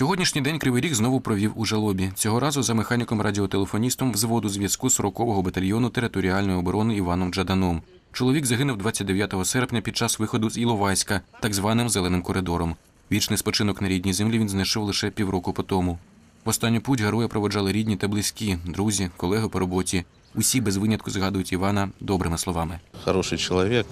Сьогоднішній день Кривий Ріг знову провів у жалобі. Цього разу за механіком-радіотелефоністом взводу зв'язку 40-го батальйону територіальної оборони Іваном Джаданом. Чоловік загинув 29 серпня під час виходу з Іловайська, так званим зеленим коридором. Вічний спочинок на рідній землі він знайшов лише півроку по тому. В останню путь героя проводжали рідні та близькі, друзі, колеги по роботі. Усі без винятку згадують Івана добрими словами. хороший человек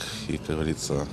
и, как говорится,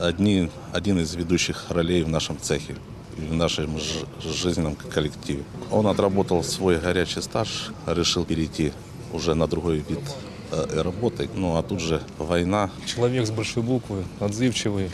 одни, один из ведущих ролей в нашем цехе и в нашем ж- жизненном коллективе. Он отработал свой горячий стаж, решил перейти уже на другой вид э, работы. Ну а тут же война, Человек с большой буквы, отзывчивый,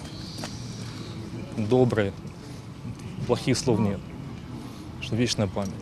добрый. Плохих слов нет. Что вечная память.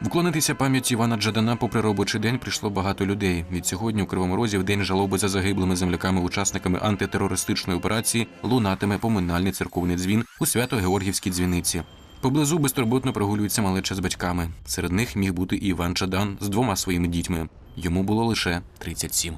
Вклонитися пам'яті Івана Джадана попри робочий день прийшло багато людей. Від сьогодні у Кривому Розі в день жалоби за загиблими земляками-учасниками антитерористичної операції лунатиме поминальний церковний дзвін у Свято-Георгівській дзвіниці. Поблизу безтурботно прогулюється малеча з батьками. Серед них міг бути і Іван Чадан з двома своїми дітьми. Йому було лише 37.